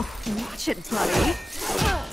Oh, watch it, buddy.